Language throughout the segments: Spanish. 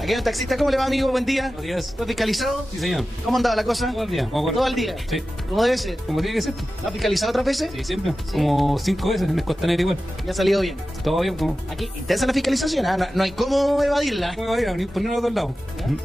Aquí hay un taxista, ¿cómo le va, amigo? Buen día. Buenos días. ¿Está fiscalizado? Sí, señor. ¿Cómo andaba la cosa? Todo el día. ¿Todo el día? Sí. ¿Cómo debe ser? Como tiene que ser. ¿Lo ha fiscalizado otras veces? Sí, siempre. Como cinco veces en el costanero igual. Y ha salido bien. Todo bien, como. Aquí, intensa la fiscalización, ¿ah? no, no hay cómo evadirla. ¿Cómo va a ir a venir ponerlo a los dos lados?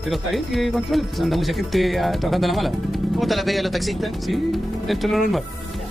Pero está bien que controlen, pues anda mucha gente ah, trabajando a la mala. ¿Cómo está la pega de los taxistas? Sí, dentro de lo normal.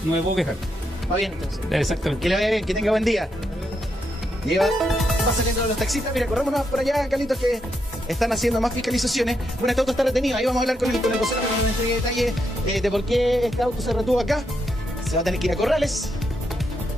No me puedo quejar. Va bien, entonces. Exactamente. Que le vaya bien, que tenga buen día. Lleva, va saliendo los taxistas. Mira, corrámonos por allá, Carlitos, que están haciendo más fiscalizaciones. Bueno, este auto está retenido. Ahí vamos a hablar con el, con el vocero para que nos entregue detalles de, de por qué este auto se retuvo acá. Se va a tener que ir a Corrales.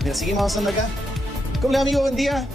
Mira, seguimos avanzando acá. ¿Cómo le amigo? Buen día.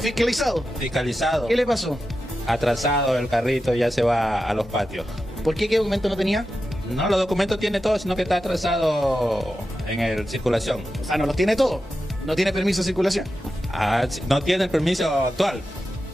Fiscalizado. Fiscalizado, ¿Qué le pasó? atrasado el carrito, ya se va a los patios. ¿Por qué? ¿Qué documento no tenía? No, los documentos tiene todo, sino que está atrasado en el circulación. Sea, no los tiene todo. No tiene permiso de circulación. Ah, sí, no tiene el permiso actual.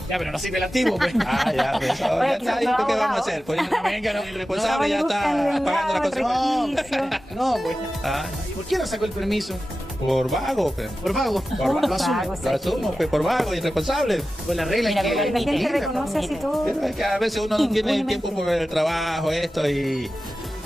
Ya, pero no sirve el antiguo, pues. Ah, ya, pues, ya está, ¿y ¿qué vamos a hacer? Pues venga, no, el responsable ya está pagando la consecuencia. No, pues. Ah, ¿Y por qué no sacó el permiso? por vago, pues. Por vago. Por vago. Lo asumo. Lo asumo, pues, por vago, irresponsable. Con la regla Mira, que la gente reconoce así todo. Pero es que a veces uno no tiene tiempo por el trabajo, esto, y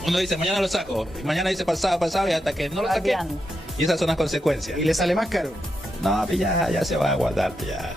uno dice, mañana lo saco. Y mañana dice pasado, pasado, y hasta que no lo saqué. Y esas son las consecuencias. Y le sale más caro. No, pues ya, ya se va a guardar, pues ya.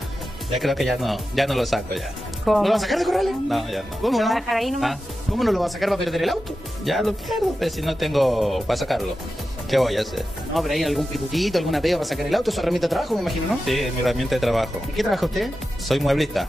Ya creo que ya no, ya no lo saco ya. ¿Cómo? ¿No lo va a sacar de corrales? No, ya no. ¿Cómo ¿Se lo va a no? dejar ahí nomás? Ah, ¿Cómo no lo va a sacar para perder el auto? ya lo pierdo, pues si no tengo para sacarlo. ¿Qué voy a hacer? No, pero hay algún pitutito, alguna pega para sacar el auto. Su herramienta de trabajo, me imagino, ¿no? Sí, mi herramienta de trabajo. ¿En qué trabaja usted? Soy mueblista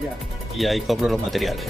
Ya. y ahí compro los materiales.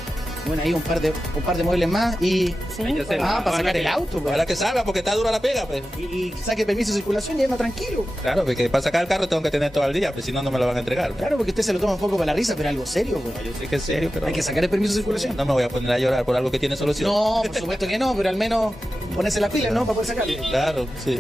Bueno, ahí un par de, un par de muebles más y... Sí. Ah, para sacar el auto, pues. Para que salga, porque está dura la pega, pues. Y, y saque permiso de circulación y anda tranquilo. Claro, porque para sacar el carro tengo que tener todo el día, pues si no, no me lo van a entregar. pues. Claro, porque usted se lo toma un poco para la risa, pero algo serio, pues. Yo sé que es serio, pero Hay que sacar el permiso de circulación. no me voy a poner a llorar por algo que tiene solución. No, por supuesto que no, pero al menos ponerse las pilas, ¿no? Para poder sacarlo. Claro, sí.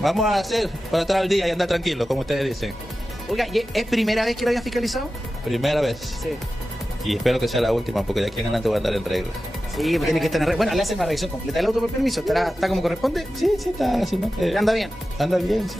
Vamos a hacer para estar al día y andar tranquilo, como ustedes dicen. Oiga, ¿y ¿es primera vez que lo habían fiscalizado? Primera vez. Sí. Y espero que sea la última, porque de aquí en adelante voy a andar en regla. Sí, pues tiene que estar en re- Bueno, le hacen una revisión completa del auto por permiso. ¿Estará, ¿Está como corresponde? Sí, sí, está sino que ¿Anda bien? anda bien, sí.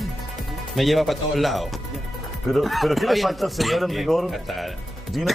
Me lleva para todos lados. Pero, pero ¿qué le falta al señor en rigor, Gino?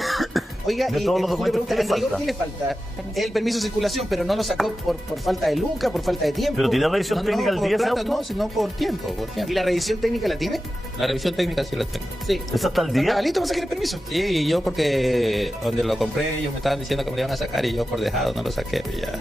Oiga, De y todos los documentos, pregunta, ¿qué le ¿en rigor falta? qué le falta? El permiso de circulación, pero no lo sacó por, por falta de lucas, por falta de tiempo. ¿Pero tiene revisión No, técnica no, al día ese plata auto? no, sino por tiempo, por ¿Y tiempo. la revisión técnica la tiene? La revisión técnica sí la tengo. Sí. ¿Es hasta el ¿Está día? listo para sacar el permiso? Sí, y yo porque donde lo compré ellos me estaban diciendo que me lo iban a sacar y yo por dejado no lo saqué, ya.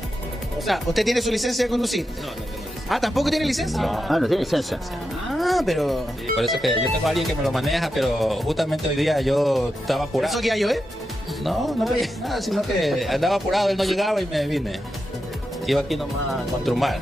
O sea, ¿usted tiene su licencia de conducir? No, no tengo licencia. Ah, ¿tampoco tiene licencia? Ah, no tiene licencia. Ah, pero... Sí, por eso que yo tengo a alguien que me lo maneja, pero justamente hoy día yo estaba ¿Por apurado. eso que ya llover? No, no me nada, sino que andaba apurado, él no llegaba y me vine. Iba aquí nomás a contrumar.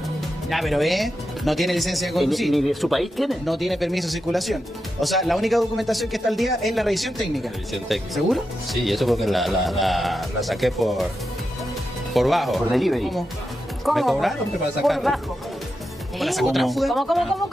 Ya, pero ve, no tiene licencia de ¿Ni, conducir. ni de su país tiene? No tiene permiso de circulación. O sea, la única documentación que está al día es la revisión técnica. Revisión técnica. ¿Seguro? Sí, eso porque la, la, la, la saqué por, por bajo. Por delivery. ¿Cómo? ¿Cómo? Me cobraron para Por sacarlo. bajo. ¿Cómo la sacó ¿Cómo? tránsfuga? ¿Cómo, cómo,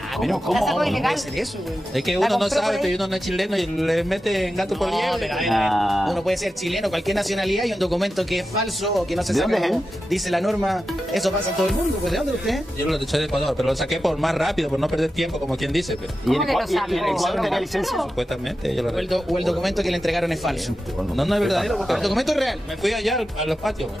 cómo, cómo? Ah, ¿cómo? Puede hacer eso, güey. Es que uno no sabe, pero uno no es chileno y le mete en gato por liebre. Ah. uno puede ser chileno, cualquier nacionalidad y un documento que es falso o que no se ¿De saca dónde es como dice la norma. Eso pasa en todo el mundo. Pues, ¿De dónde usted? Yo lo eché de Ecuador, pero lo saqué por más rápido, por no perder tiempo, como quien dice. Pero ¿Y en. Ecuador tenía licencia? supuestamente yo lo O el, do- o el documento que le entregaron es falso. No, no es verdadero. porque El documento es real. Me fui allá al- a los patios. güey.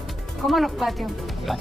¿Cómo los patios?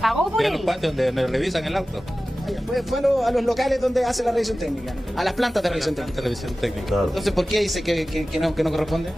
¿Pagó por Fui a los él? patios donde me revisan el auto. Fue, fue a, lo- a los locales donde hace la revisión técnica. A las plantas de revisión técnica. Televisión técnica. Claro. Entonces, ¿por qué dice que, que- que no, que no corresponde?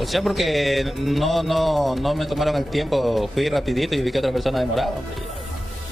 O sea, porque no, no, no me tomaron el tiempo, fui rapidito y vi que otra persona demoraba. hombre,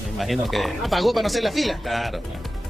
Me imagino que... Ah, pagó para no hacer la fila. Claro,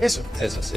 Eso. eso sí.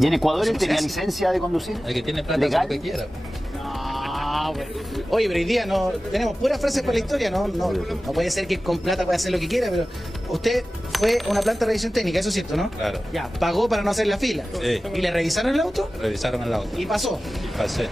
¿Y en Ecuador él tenía licencia de conducir? El que tiene plata hace lo que quiera. No, güey. Oye, pero hoy día no tenemos puras frases para la historia, ¿no? No, no puede ser que con plata pueda hacer lo que quiera, pero usted fue una planta de revisión técnica, eso es cierto, ¿no? Claro. Ya, pagó para no hacer la fila. Sí. ¿Y le revisaron el auto? Revisaron el auto Y pasó. y pasé.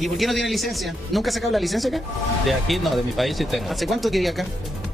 ¿Y por qué no tiene licencia? ¿Nunca ha sacado la licencia acá? De aquí no, de mi país sí tengo. ¿Hace cuánto que vive acá?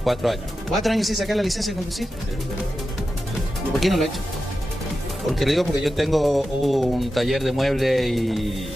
Cuatro años. ¿Cuatro años sin sacar la licencia de conducir? ¿Y por qué no lo ha hecho? Porque le digo porque yo tengo un taller de muebles y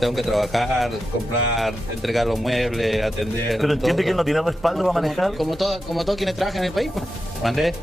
tengo que trabajar, comprar, entregar los muebles, atender. Pero entiende todo. que él no tiene respaldo para manejar. Como, como, todo- como todos quienes trabajan en el país. pues. ¿Mandé?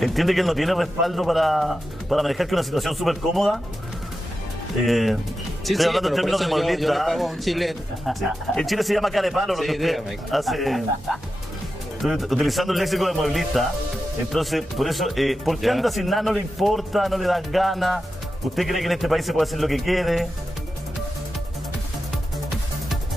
Entiende que él no tiene respaldo para, para manejar, que es una situación súper cómoda. Eh, Sí, Estoy sí, hablando en términos de eso yo, yo le movilista. pago a un chileno. Sí. En Chile se llama carepalo lo Sí, que usted dígame. hace. Estoy utilizando el léxico de mueblista. Entonces, por eso, eh, ¿por qué Ya. anda sin nada? ¿No le importa? ¿No le dan ganas? ¿Usted cree que en este país se puede hacer lo que quiere?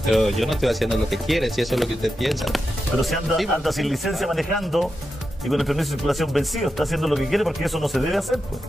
Pero yo no estoy haciendo lo que quiere, si eso es lo que usted piensa. Pero si anda, pues, anda sin licencia manejando y con el permiso de circulación vencido, está haciendo lo que quiere porque eso no se debe hacer. Pues.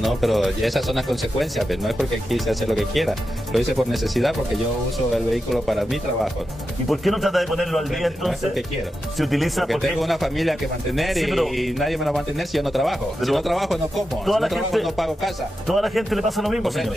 No, no, pero esas son las consecuencias, pero no es porque quise hacer lo que quiera. Lo hice por necesidad, porque yo uso el vehículo para mi trabajo. ¿Y por qué no trata de ponerlo al día No es entonces? porque quiero. Se utiliza Porque porque... tengo una familia que mantener Sí, y, pero- y nadie me la va a mantener si yo no trabajo. Pero- si no trabajo, no como. Si Toda no la trabajo, gente- no pago casa. Toda la gente le pasa lo mismo, señor.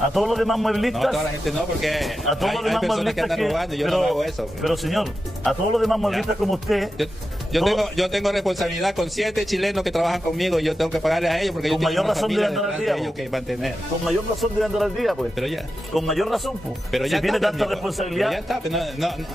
A todos los demás No, mueblistas... a toda la gente no, porque A todos hay, los demás personas que mueblistas andan que... robando y yo pero, no hago eso. pero señor, a todos los demás mueblistas como usted... Yo, yo todo- tengo, yo tengo responsabilidad con siete chilenos que trabajan conmigo y yo tengo que pagarle a ellos porque Con yo tengo mayor razón deben andar al de ellos po. que mantener. Con mayor razón debe andar al día, pues. Pero ya. Con mayor razón, pues. Pero si ya tiene está, tanta responsabilidad... Pero ya está, pero no, no, no.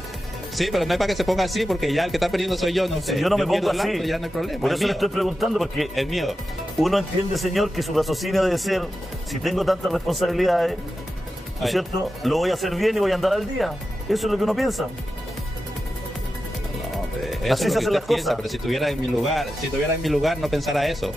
Sí, pero no es para que se ponga así porque ya el que está perdiendo soy yo, no sé. Si yo no me pongo el así. ya no hay problema. Por es eso le estoy preguntando, porque Es mío. uno entiende, señor, que su raciocinio debe ser, si tengo tantas responsabilidades, ¿no es cierto? Lo voy a hacer bien y voy a andar al día. Eso es lo que uno piensa. No, hombre, Así eso se es lo hacen las piensa, cosas. pero si estuviera en mi lugar, si estuviera en mi lugar no pensara eso.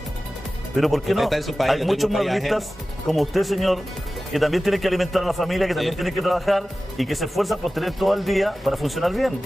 Pero ¿por qué Usted no? país, Hay muchos mueblistas como usted, señor, que también tienen que alimentar a la familia, que también Sí. tienen que trabajar y que se esfuerzan por tener todo el día para funcionar bien.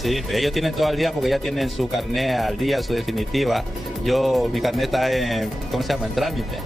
Sí, ellos tienen todo el día porque ya tienen su carnet al día, su definitiva. Yo, mi carnet está en, ¿cómo se llama? En trámite.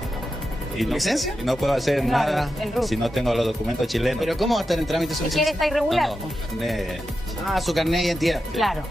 Y no, ¿Licencia? y no puedo hacer Claro, nada si no tengo los documentos chilenos. Pero ¿cómo va a estar en trámite su licencia? está irregular. no, no, carnet, Ah, su carnet de identidad. Claro.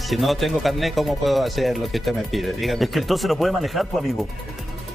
Si no tengo carnet, ¿cómo puedo hacer lo que usted me pide? Dígame. Es que entonces no puede manejar, pues amigo.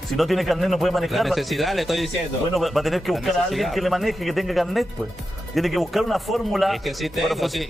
Si no tiene carnet no puede La manejar. va- necesidad le estoy diciendo. Bueno, va a tener que La buscar a alguien que le maneje, que tenga carnet, pues. Tiene que buscar una fórmula. Es que sí tengo, sí.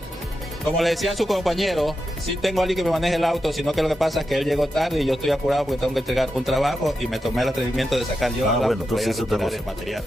Como le decía a su compañero, sí tengo a alguien que me maneje el auto, sino que lo que pasa es que él llegó tarde y yo estoy apurado porque tengo que entregar un trabajo y me tomé el atrevimiento de sacar yo Ah, el bueno, entonces ir a es otra retirar cosa. el material.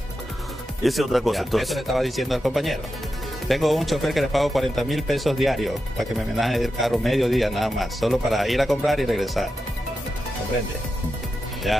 Esa es otra cosa, Ya, entonces. Eso le estaba diciendo al compañero. Tengo un chofer que le pago 40 mil pesos diarios para que me menaje el carro medio día nada más, solo para ir a comprar y regresar. ¿Comprende? Ya.